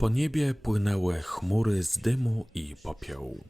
Po niebie płynęły chmury z dymu i popiołu.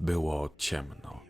Było ciemno.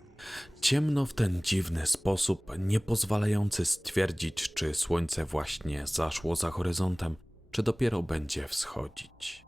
Ciemno w ten dziwny sposób, nie pozwalający stwierdzić, czy słońce właśnie zaszło za horyzontem, czy dopiero będzie wschodzić.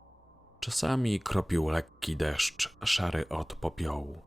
Czasami kropił lekki deszcz, szary od popiołu.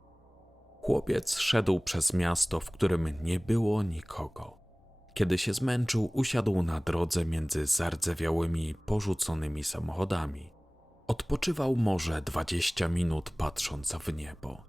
Chłopiec szedł przez miasto, w którym nie było nikogo. Kiedy się zmęczył, usiadł na drodze między zardzewiałymi, porzuconymi samochodami. Odpoczywał może dwadzieścia minut patrząc w niebo.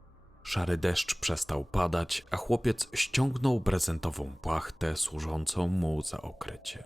Szary deszcz przestał padać, a chłopiec ściągnął prezentową płachtę służącą mu za okrycie.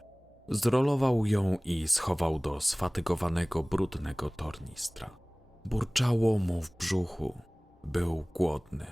Zrolował ją i schował do sfatygowanego, brudnego tornistra. Burczało mu w brzuchu. Był głodny,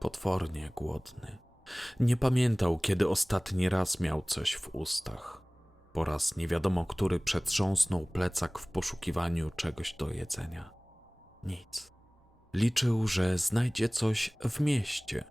potwornie głodny. Nie pamiętał, kiedy ostatni raz miał coś w ustach. Po raz nie wiadomo który przetrząsnął plecak w poszukiwaniu czegoś do jedzenia. Nic. Liczył, że znajdzie coś w mieście.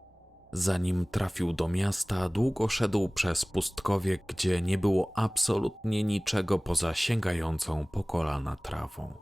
Zanim trafił do miasta, długo szedł przez pustkowie, gdzie nie było absolutnie niczego poza sięgającą po kolana trawą.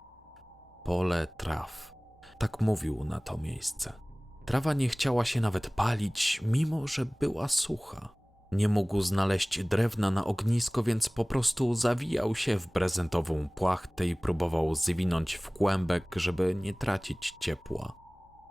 Pole traw. Tak mówił na to miejsce. Trawa nie chciała się nawet palić, mimo że była sucha. Nie mógł znaleźć drewna na ognisko, więc po prostu zawijał się w prezentową płachtę i próbował zwinąć w kłębek, żeby nie tracić ciepła.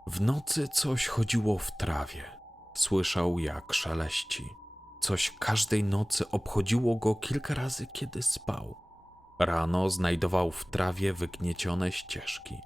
W nocy coś chodziło w trawie. Słyszał jak szeleści. Coś każdej nocy obchodziło go kilka razy, kiedy spał. Rano znajdował w trawie wygniecione ścieżki.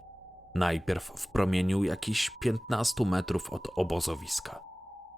Najpierw w promieniu jakichś 15 metrów od obozowiska,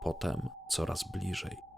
potem coraz bliżej.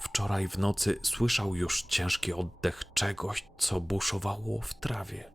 Wczoraj w nocy słyszał już ciężki oddech czegoś, co buszowało w trawie.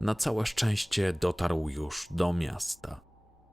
Na całe szczęście dotarł już do miasta.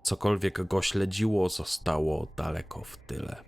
Cokolwiek go śledziło, zostało daleko w tyle.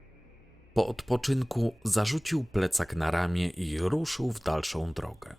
Po odpoczynku zarzucił plecak na ramię i ruszył w dalszą drogę.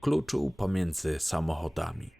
Kluczył pomiędzy samochodami.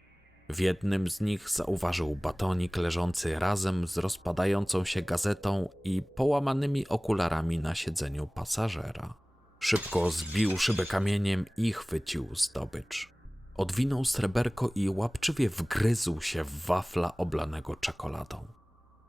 W jednym z nich zauważył batonik leżący razem z rozpadającą się gazetą i połamanymi okularami na siedzeniu pasażera. Szybko zbił szybę kamieniem i chwycił zdobycz. Odwinął sreberko i łapczywie wgryzł się w wafla oblanego czekoladą.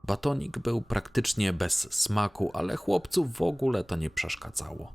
Batonik był praktycznie bez smaku, ale chłopcu w ogóle to nie przeszkadzało.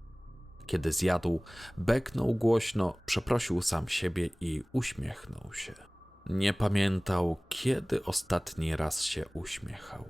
Kiedy zjadł, beknął głośno, przeprosił sam siebie i uśmiechnął się. Nie pamiętał, kiedy ostatni raz się uśmiechał.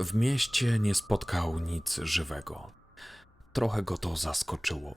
W mieście nie spotkał nic żywego. Trochę go to zaskoczyło.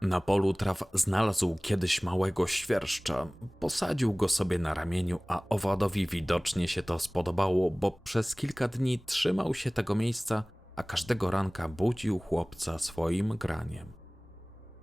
Na polu traw znalazł kiedyś małego świerszcza, posadził go sobie na ramieniu, a owadowi widocznie się to spodobało, bo przez kilka dni trzymał się tego miejsca, a każdego ranka budził chłopca swoim graniem.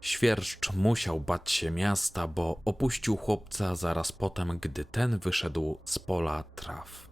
Świerszcz musiał bać się miasta, bo opuścił chłopca zaraz potem, gdy ten wyszedł z pola traw.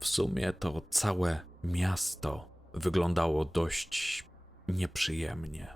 W sumie to całe miasto wyglądało dość nieprzyjemnie.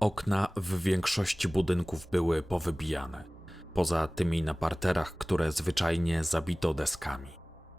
Okna w większości budynków były powybijane, poza tymi na parterach, które zwyczajnie zabito deskami.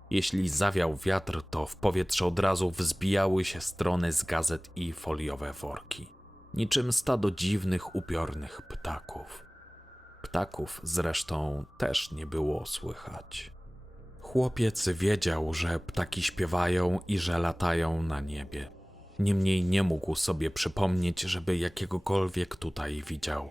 Jeśli zawiał wiatr, to w powietrze od razu wzbijały się strony z gazet i foliowe worki niczym stado dziwnych, upiornych ptaków. Ptaków zresztą też nie było słychać. Chłopiec wiedział, że ptaki śpiewają i że latają na niebie. Niemniej nie mógł sobie przypomnieć, żeby jakiegokolwiek tutaj widział.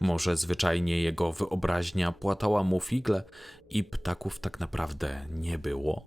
Może zwyczajnie jego wyobraźnia płatała mu figle i ptaków tak naprawdę nie było.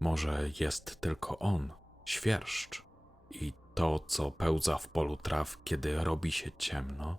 Może jest tylko on, świerszcz. I to, co pełza w polu traw, kiedy robi się ciemno.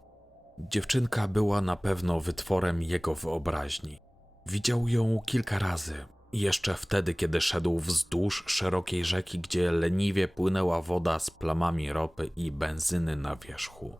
Dziewczynka była na pewno wytworem jego wyobraźni. Widział ją kilka razy, jeszcze wtedy, kiedy szedł wzdłuż szerokiej rzeki, gdzie leniwie płynęła woda z plamami ropy i benzyny na wierzchu.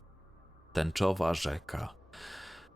Tęczowa rzeka.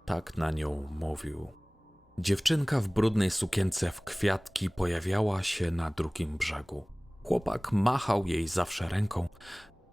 Tak na nią mówił. Dziewczynka w brudnej sukience w kwiatki pojawiała się na drugim brzegu. Chłopak machał jej zawsze ręką,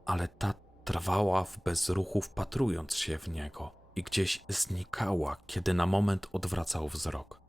ale ta trwała w bezruchu, wpatrując się w niego i gdzieś znikała, kiedy na moment odwracał wzrok.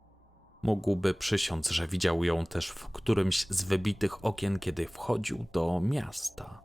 Mógłby przysiąc, że widział ją też w którymś z wybitych okien, kiedy wchodził do miasta.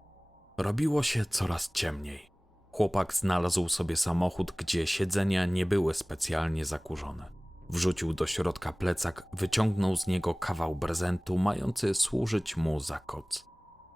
Robiło się coraz ciemniej. Chłopak znalazł sobie samochód, gdzie siedzenia nie były specjalnie zakurzone. Wrzucił do środka plecak, wyciągnął z niego kawał prezentu, mający służyć mu za koc.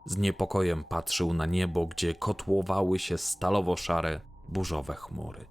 Z niepokojem patrzył na niebo, gdzie kotłowały się stalowo-szare, burzowe chmury.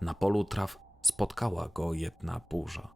Na polu traw spotkała go jedna burza.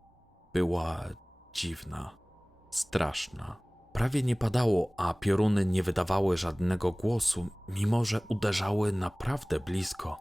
Była dziwna, straszna. Prawie nie padało, a pioruny nie wydawały żadnego głosu, mimo że uderzały naprawdę blisko.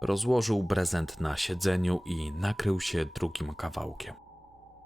Rozłożył prezent na siedzeniu i nakrył się drugim kawałkiem.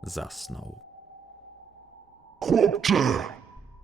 Zasnął. Chłopcze!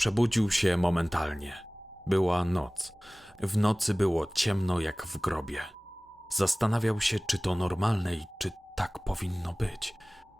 Przebudził się momentalnie. Była noc. W nocy było ciemno jak w grobie. Zastanawiał się, czy to normalne i czy tak powinno być.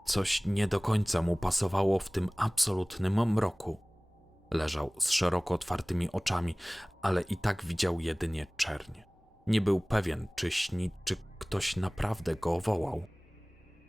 Coś nie do końca mu pasowało w tym absolutnym mroku. Leżał z szeroko otwartymi oczami, ale i tak widział jedynie czerń. Nie był pewien, czy śni, czy ktoś naprawdę go wołał.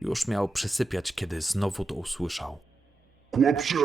Już miał przysypiać, kiedy znowu to usłyszał. Chłopcze!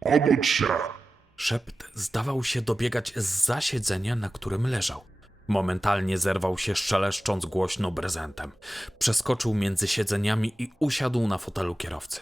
Obudź się! Szept zdawał się dobiegać z zasiedzenia, na którym leżał. Momentalnie zerwał się, szeleszcząc głośno prezentem. Przeskoczył między siedzeniami i usiadł na fotelu kierowcy.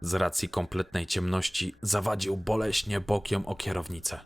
Z racji kompletnej ciemności zawadził boleśnie bokiem o kierownicę.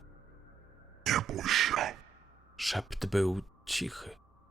Nie bój się. Szept był cichy,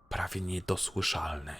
prawie niedosłyszalny.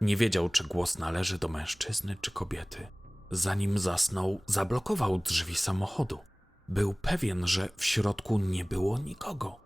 Nie wiedział, czy głos należy do mężczyzny czy kobiety. Zanim zasnął, zablokował drzwi samochodu. Był pewien, że w środku nie było nikogo.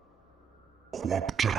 Chłopcze,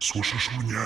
słyszysz mnie?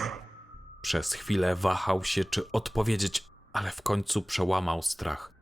Przez chwilę wahał się, czy odpowiedzieć, ale w końcu przełamał strach.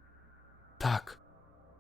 Tak,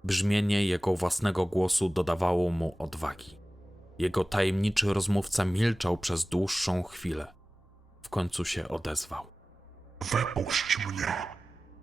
brzmienie jego własnego głosu dodawało mu odwagi. Jego tajemniczy rozmówca milczał przez dłuższą chwilę. W końcu się odezwał. Wypuść mnie.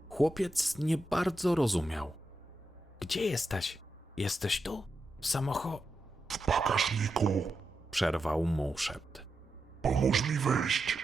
Chłopiec nie bardzo rozumiał. Gdzie jesteś? Jesteś tu? W samocho... W bagażniku. Przerwał mu szept. Pomóż mi wyjść.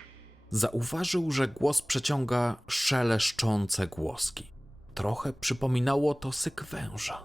Zauważył, że głos przeciąga szeleszczące głoski. Trochę przypominało to syk węża.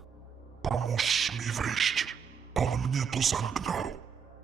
Pomóż mi wyjść. On mnie tu zamknął.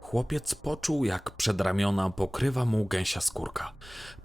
Chłopiec poczuł, jak przed ramiona pokrywa mu gęsia skórka.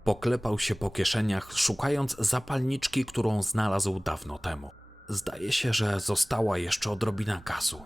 Poklepał się po kieszeniach, szukając zapalniczki, którą znalazł dawno temu. Zdaje się, że została jeszcze odrobina gazu.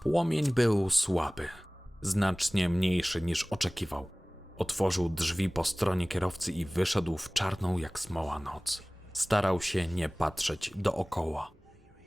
Płomień był słaby, znacznie mniejszy niż oczekiwał. Otworzył drzwi po stronie kierowcy i wyszedł w czarną jak smoła noc. Starał się nie patrzeć dookoła.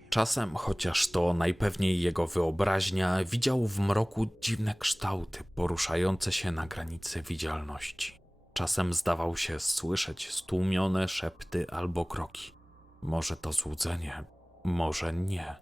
Czasem, chociaż to najpewniej jego wyobraźnia, widział w mroku dziwne kształty poruszające się na granicy widzialności. Czasem zdawał się słyszeć stłumione szepty albo kroki. Może to złudzenie, może nie.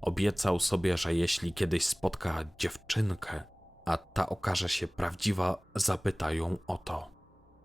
Obiecał sobie, że jeśli kiedyś spotka dziewczynkę, a ta okaże się prawdziwa, zapyta ją o to.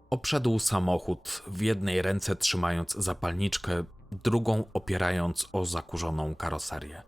Obszedł samochód, w jednej ręce trzymając zapalniczkę, drugą opierając o zakurzoną karoserię.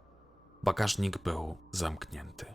Bagażnik był zamknięty.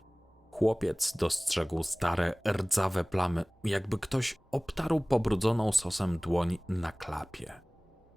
Chłopiec dostrzegł stare, rdzawe plamy, jakby ktoś obtarł pobrudzoną sosem dłoń na klapie.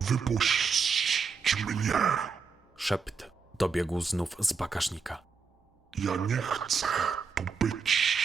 Wypuść mnie. Szept dobiegł znów z bagażnika. Ja nie chcę tu być.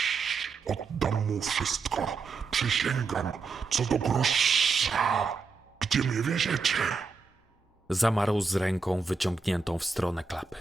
Oddam mu wszystko. Przysięgam, co do grosza. Gdzie mnie wieziecie? Zamarł z ręką wyciągniętą w stronę klapy.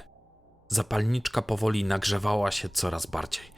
Zapalniczka powoli nagrzewała się coraz bardziej.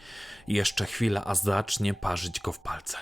Jeszcze chwila, a zacznie parzyć go w palce.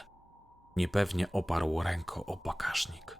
Niepewnie oparł ręką o bagażnik.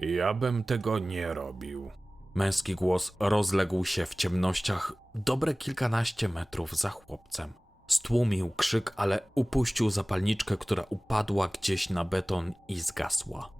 Ja bym tego nie robił. Męski głos rozległ się w ciemnościach dobre kilkanaście metrów za chłopcem. Stłumił krzyk, ale upuścił zapalniczkę, która upadła gdzieś na beton i zgasła.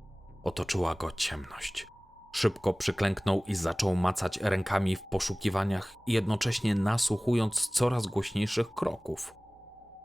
Otoczyła go ciemność. Szybko przyklęknął i zaczął macać rękami w poszukiwaniach, jednocześnie nasłuchując coraz głośniejszych kroków.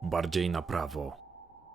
Bardziej na prawo.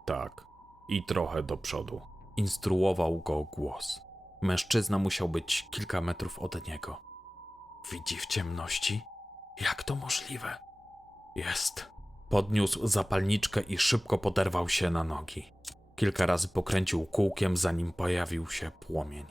Tak. I trochę do przodu. Instruował go głos. Mężczyzna musiał być kilka metrów od niego. Widzi w ciemności? Jak to możliwe? Jest. Podniósł zapalniczkę i szybko poderwał się na nogi. Kilka razy pokręcił kółkiem, zanim pojawił się płomień.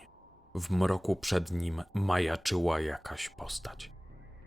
W mroku przed nim majaczyła jakaś postać.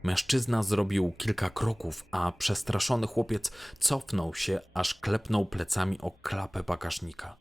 Mężczyzna zrobił kilka kroków, a przestraszony chłopiec cofnął się, aż klepnął plecami o klapę bagażnika.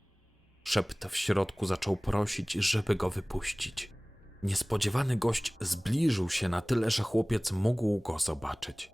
Szept w środku zaczął prosić, żeby go wypuścić. Niespodziewany gość zbliżył się na tyle, że chłopiec mógł go zobaczyć.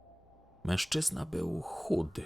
Mężczyzna był chudy,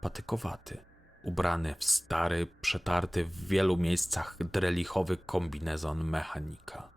patykowaty, ubrany w stary, przetarty w wielu miejscach drelichowy kombinezon mechanika.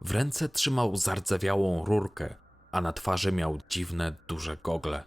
W ręce trzymał zardzewiałą rurkę, a na twarzy miał dziwne, duże gogle.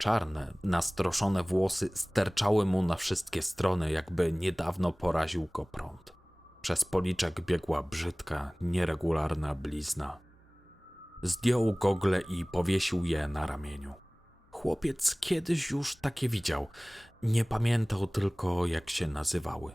Czarne, nastroszone włosy sterczały mu na wszystkie strony, jakby niedawno poraził go prąd. Przez policzek biegła brzydka, nieregularna blizna. Zdjął gogle i powiesił je na ramieniu. Chłopiec kiedyś już takie widział. Nie pamiętał tylko, jak się nazywały.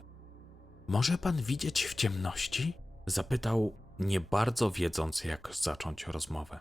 Może pan widzieć w ciemności? Zapytał, nie bardzo wiedząc, jak zacząć rozmowę.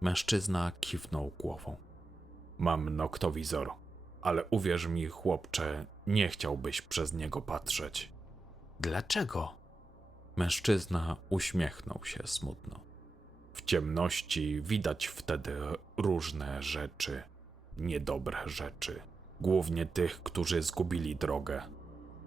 Mężczyzna kiwnął głową. Mam noktowizor, ale uwierz mi, chłopcze, nie chciałbyś przez niego patrzeć. Dlaczego? Mężczyzna uśmiechnął się smutno. W ciemności widać wtedy różne rzeczy, niedobre rzeczy, głównie tych, którzy zgubili drogę.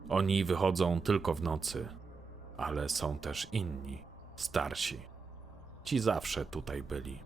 Oni wychodzą tylko w nocy, ale są też inni, starsi. Ci zawsze tutaj byli.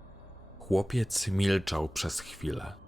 Chłopiec milczał przez chwilę.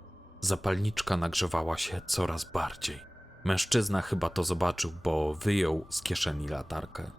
Zapalniczka nagrzewała się coraz bardziej. Mężczyzna chyba to zobaczył, bo wyjął z kieszeni latarkę.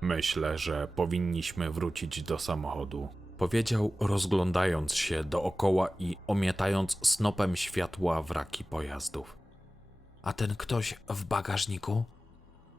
Myślę, że powinniśmy wrócić do samochodu, powiedział, rozglądając się dookoła i omietając snopem światła wraki pojazdów. A ten ktoś w bagażniku?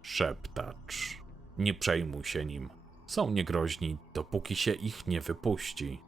Szeptacz. Nie przejmuj się nim. Są niegroźni, dopóki się ich nie wypuści.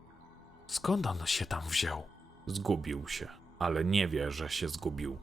Skąd on się tam wziął? Zgubił się, ale nie wie, że się zgubił.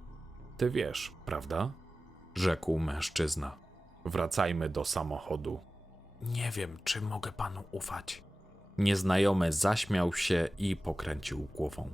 Ty wiesz, prawda? Rzekł mężczyzna. Wracajmy do samochodu. Nie wiem, czy mogę panu ufać. Nieznajomy zaśmiał się i pokręcił głową.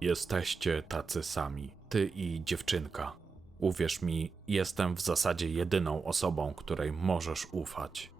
Jesteście tacy sami, ty i dziewczynka. Uwierz mi, jestem w zasadzie jedyną osobą, której możesz ufać.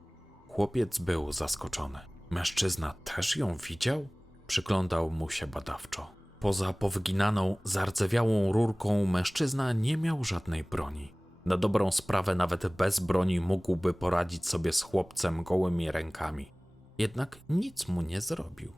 Chłopiec był zaskoczony. Mężczyzna też ją widział? Przyglądał mu się badawczo. Poza powyginaną, zardzewiałą rurką mężczyzna nie miał żadnej broni. Na dobrą sprawę nawet bez broni mógłby poradzić sobie z chłopcem gołymi rękami. Jednak nic mu nie zrobił.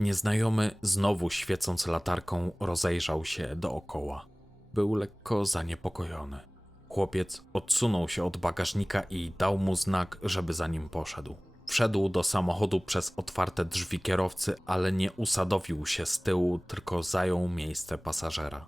Nieznajomy, znowu świecąc latarką, rozejrzał się dookoła. Był lekko zaniepokojony. Chłopiec odsunął się od bagażnika i dał mu znak, żeby za nim poszedł. Wszedł do samochodu przez otwarte drzwi kierowcy, ale nie usadowił się z tyłu, tylko zajął miejsce pasażera.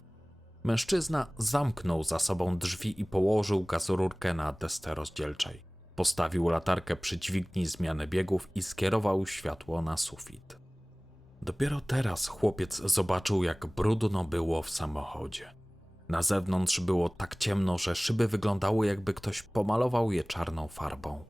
Mężczyzna zamknął za sobą drzwi i położył gazururkę na desce rozdzielczej. Postawił latarkę przy dźwigni zmiany biegów i skierował światło na sufit. Dopiero teraz chłopiec zobaczył, jak brudno było w samochodzie. Na zewnątrz było tak ciemno, że szyby wyglądały, jakby ktoś pomalował je czarną farbą.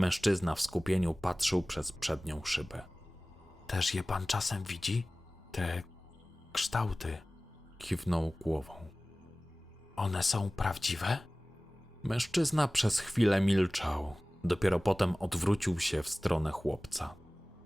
Mężczyzna w skupieniu patrzył przez przednią szybę. Też je pan czasem widzi? Te kształty. Kiwnął głową. One są prawdziwe? Mężczyzna przez chwilę milczał. Dopiero potem odwrócił się w stronę chłopca.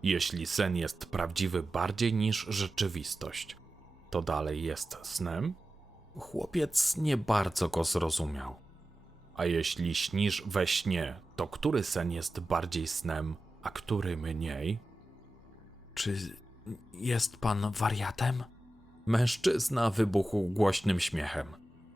Jeśli sen jest prawdziwy bardziej niż rzeczywistość, to dalej jest snem? Chłopiec nie bardzo go zrozumiał. A jeśli śnisz we śnie, to który sen jest bardziej snem, a który mniej? Czy jest pan wariatem? Mężczyzna wybuchł głośnym śmiechem.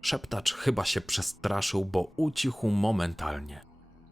Szeptacz chyba się przestraszył, bo ucichł momentalnie.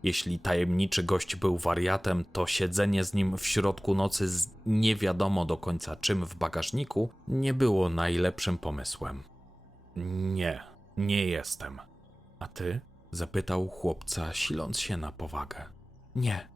Jeśli tajemniczy gość był wariatem, to siedzenie z nim w środku nocy z nie wiadomo do końca czym w bagażniku nie było najlepszym pomysłem. Nie, nie jestem. A ty? Zapytał chłopca, siląc się na powagę. Nie.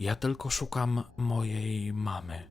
Ja tylko szukam mojej mamy.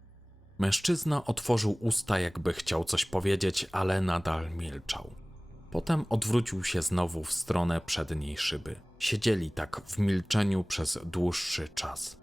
Mężczyzna otworzył usta, jakby chciał coś powiedzieć, ale nadal milczał. Potem odwrócił się znowu w stronę przedniej szyby. Siedzieli tak w milczeniu przez dłuższy czas.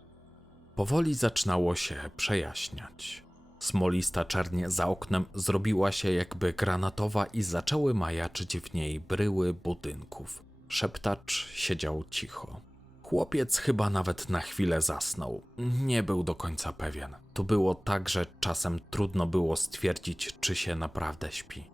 Powoli zaczynało się przejaśniać. Smolista czernie za oknem zrobiła się jakby granatowa i zaczęły majaczyć w niej bryły budynków. Szeptacz siedział cicho. Chłopiec chyba nawet na chwilę zasnął. Nie był do końca pewien. To było tak, że czasem trudno było stwierdzić, czy się naprawdę śpi.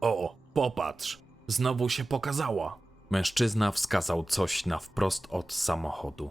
O, popatrz! Znowu się pokazała! Mężczyzna wskazał coś na wprost od samochodu.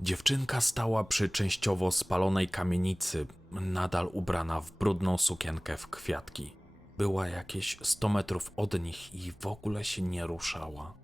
Dziewczynka stała przy częściowo spalonej kamienicy, nadal ubrana w brudną sukienkę w kwiatki. Była jakieś 100 metrów od nich i w ogóle się nie ruszała.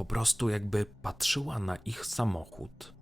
Po prostu jakby patrzyła na ich samochód.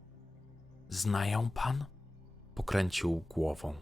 Znają pan? Pokręcił głową.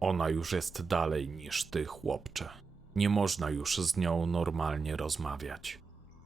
Ona już jest dalej niż ty, chłopcze. Nie można już z nią normalnie rozmawiać.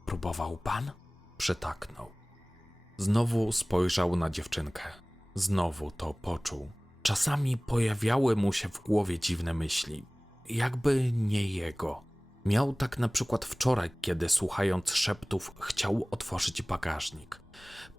Próbował pan? Przytaknął. Znowu spojrzał na dziewczynkę. Znowu to poczuł. Czasami pojawiały mu się w głowie dziwne myśli, jakby nie jego. Miał tak na przykład wczoraj, kiedy słuchając szeptów chciał otworzyć bagażnik.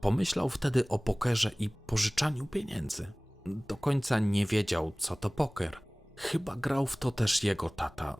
Pomyślał wtedy o pokerze i pożyczaniu pieniędzy. Do końca nie wiedział, co to poker. Chyba grał w to też jego tata.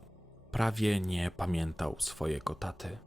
Prawie nie pamiętał swojego taty.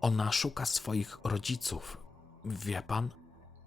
Ona szuka swoich rodziców. Wie pan?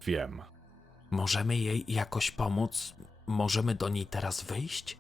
Wiem. Możemy jej jakoś pomóc? Możemy do niej teraz wyjść?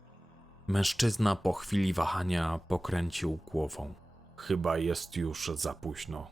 Mężczyzna po chwili wahania pokręcił głową. Chyba jest już za późno.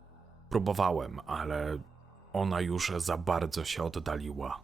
Próbowałem, ale ona już za bardzo się oddaliła.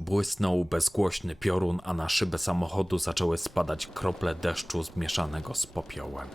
Błysnął bezgłośny piorun, a na szybę samochodu zaczęły spadać krople deszczu zmieszanego z popiołem.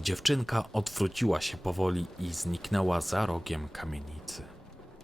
Dziewczynka odwróciła się powoli i zniknęła za rogiem kamienicy.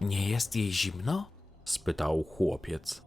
Nie jest jej zimno? spytał chłopiec.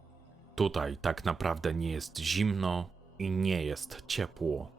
Tutaj tak naprawdę nie jest zimno i nie jest ciepło.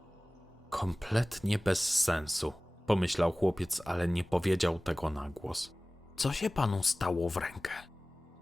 Kompletnie bez sensu, pomyślał chłopiec, ale nie powiedział tego na głos. Co się panu stało w rękę?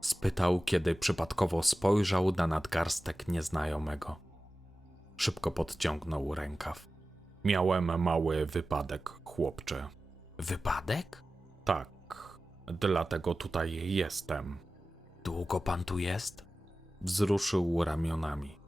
spytał, kiedy przypadkowo spojrzał na nadgarstek nieznajomego. Szybko podciągnął rękaw. Miałem mały wypadek, chłopcze. Wypadek? Tak, dlatego tutaj jestem. Długo pan tu jest? Wzruszył ramionami.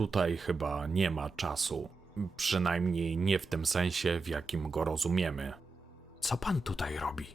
Tutaj chyba nie ma czasu. Przynajmniej nie w tym sensie, w jakim go rozumiemy. Co pan tutaj robi?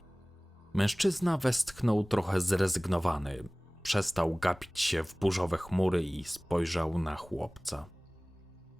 Mężczyzna westchnął trochę zrezygnowany. Przestał gapić się w burzowe chmury i spojrzał na chłopca.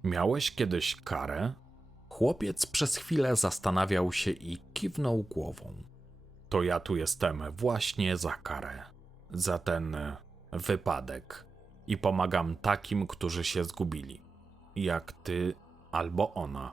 Miałeś kiedyś karę? Chłopiec przez chwilę zastanawiał się i kiwnął głową. To ja tu jestem właśnie za karę. Za ten wypadek. I pomagam takim, którzy się zgubili. Jak ty albo ona.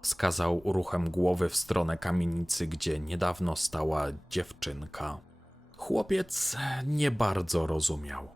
Wskazał ruchem głowy w stronę kamienicy, gdzie niedawno stała dziewczynka. Chłopiec nie bardzo rozumiał.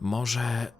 Może.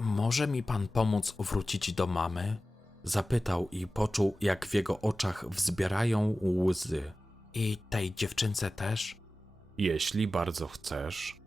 może mi pan pomóc wrócić do mamy? Zapytał i poczuł, jak w jego oczach wzbierają łzy. I tej dziewczynce też? Jeśli bardzo chcesz.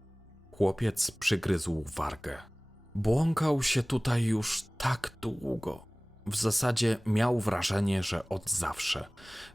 Chłopiec przygryzł wargę. Błąkał się tutaj już tak długo. W zasadzie miał wrażenie, że od zawsze,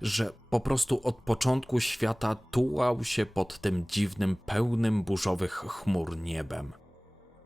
że po prostu od początku świata tułał się pod tym dziwnym, pełnym burzowych chmur niebem.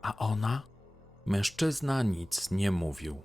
A ona? Mężczyzna nic nie mówił.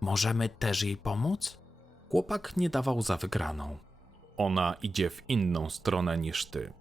Możemy też jej pomóc? Chłopak nie dawał za wygraną. Ona idzie w inną stronę niż ty.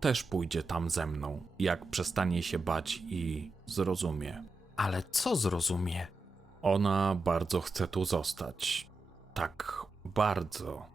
Też pójdzie tam ze mną, jak przestanie się bać i zrozumie. Ale co zrozumie? Ona bardzo chce tu zostać. Tak, bardzo.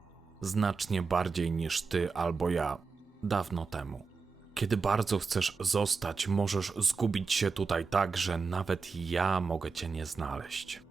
Znacznie bardziej niż ty albo ja dawno temu. Kiedy bardzo chcesz zostać, możesz zgubić się tutaj tak, że nawet ja mogę cię nie znaleźć.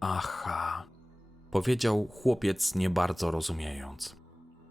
Aha, powiedział chłopiec nie bardzo rozumiejąc.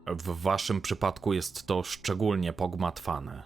W waszym przypadku jest to szczególnie pogmatwane,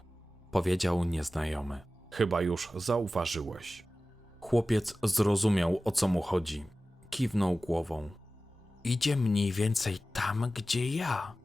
powiedział nieznajomy. Chyba już zauważyłeś. Chłopiec zrozumiał o co mu chodzi. Kiwnął głową. Idzie mniej więcej tam, gdzie ja.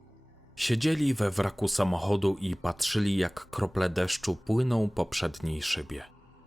Siedzieli we wraku samochodu i patrzyli, jak krople deszczu płyną po przedniej szybie.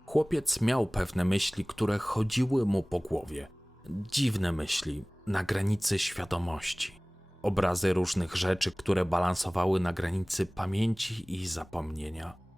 Chłopiec miał pewne myśli, które chodziły mu po głowie. Dziwne myśli, na granicy świadomości. Obrazy różnych rzeczy, które balansowały na granicy pamięci i zapomnienia.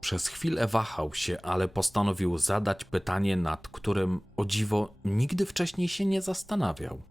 Przez chwilę wahał się, ale postanowił zadać pytanie, nad którym, o dziwo, nigdy wcześniej się nie zastanawiał,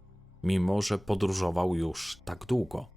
mimo że podróżował już tak długo.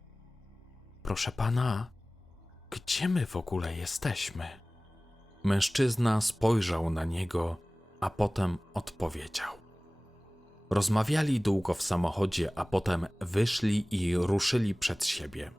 Proszę pana, gdzie my w ogóle jesteśmy? Mężczyzna spojrzał na niego, a potem odpowiedział. Rozmawiali długo w samochodzie, a potem wyszli i ruszyli przed siebie.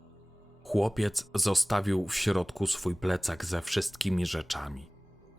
Chłopiec zostawił w środku swój plecak ze wszystkimi rzeczami.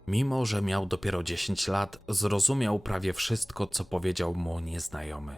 Mimo, że miał dopiero 10 lat, zrozumiał prawie wszystko, co powiedział mu nieznajomy.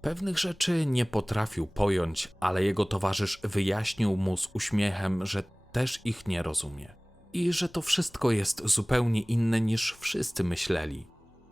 Pewnych rzeczy nie potrafił pojąć, ale jego towarzysz wyjaśnił mu z uśmiechem, że też ich nie rozumie. I że to wszystko jest zupełnie inne niż wszyscy myśleli.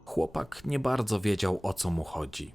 Chłopak nie bardzo wiedział o co mu chodzi.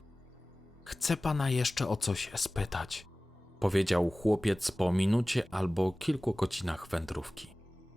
Chcę pana jeszcze o coś spytać, powiedział chłopiec po minucie albo kilku godzinach wędrówki.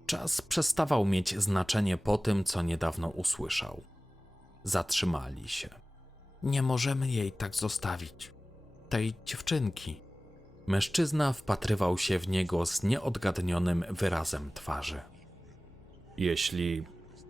Czas przestawał mieć znaczenie po tym, co niedawno usłyszał. Zatrzymali się. Nie możemy jej tak zostawić. Tej dziewczynki. Mężczyzna wpatrywał się w niego z nieodgadnionym wyrazem twarzy. Jeśli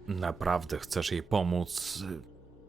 naprawdę chcesz jej pomóc,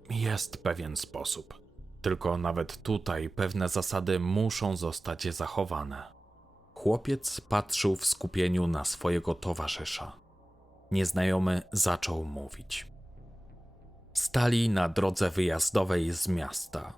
jest pewien sposób. Tylko nawet tutaj pewne zasady muszą zostać zachowane. Chłopiec patrzył w skupieniu na swojego towarzysza. Nieznajomy zaczął mówić. Stali na drodze wyjazdowej z miasta.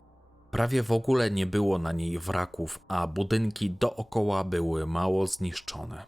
Prawie w ogóle nie było na niej wraków, a budynki dookoła były mało zniszczone.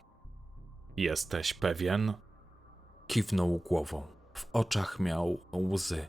Jesteś pewien? Kiwnął głową. W oczach miał łzy.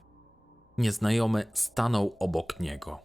Nieznajomy stanął obok niego.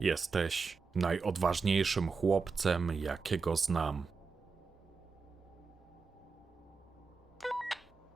Jesteś najodważniejszym chłopcem, jakiego znam.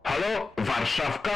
Halo, Warszawka?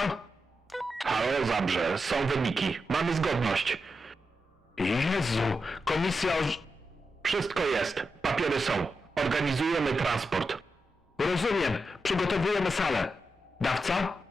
Halo, Zabrze, są wyniki. Mamy zgodność. Jezu, komisja. Wszystko jest. Papiery są. Organizujemy transport. Rozumiem. Przygotowujemy salę. Dawca?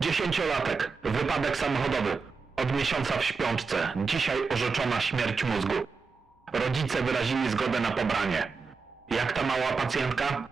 Dziesięciolatek. Wypadek samochodowy. Od miesiąca w śpiączce. Dzisiaj orzeczona śmierć mózgu. Rodzice wyrazili zgodę na pobranie. Jak ta mała pacjentka?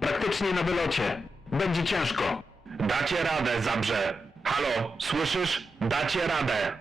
Praktycznie na wylocie. Będzie ciężko. Dacie radę, Zabrze. Halo, słyszysz? Dacie radę.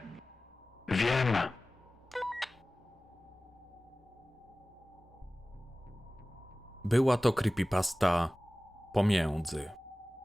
Wiem. Była to creepypasta Pomiędzy.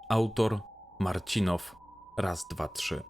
Autor Marcinow raz, dwa, trzy.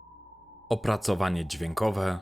Opracowanie dźwiękowe.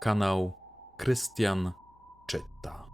Kanał Krystian czyta.